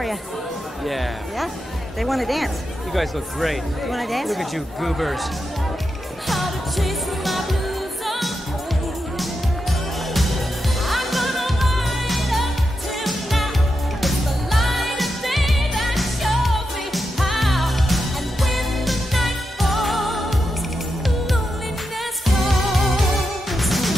for you. Yeah. Yeah? They want to dance. You guys look great. You want to dance? Look at you goobers.